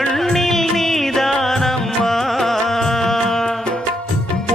கண்ணில் நீதானம்மா.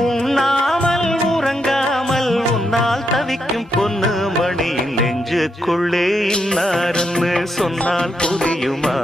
உண்ணாமல் உறங்காமல் உன்னால் தவிக்கும் பொண்ணு மணியின் நெஞ்சுக்குள்ளே இன்னாருன்னு சொன்னால் புரியுமா?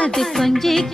அது கொஞ்சம்